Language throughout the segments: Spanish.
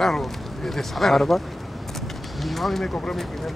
claro, de saber. Harvard. Mi me compró mi primer.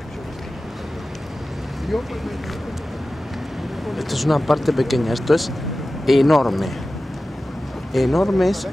Yo, pues, me- Esto es una parte pequeña, esto es enorme. Enorme es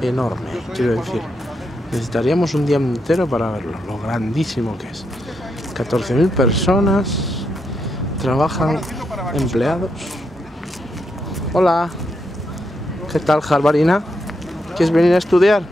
enorme, quiero decir. Necesitaríamos un día entero para verlo, lo grandísimo que es. 14.000 personas trabajan empleados. Hola, ¿qué tal, Jarbarina? ¿Quieres venir a estudiar?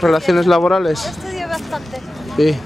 Relaciones laborales. Estudio bastante. Sí.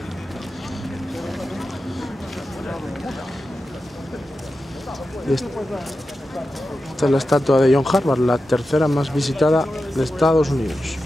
Esta es la estatua de John Harvard, la tercera más visitada de Estados Unidos.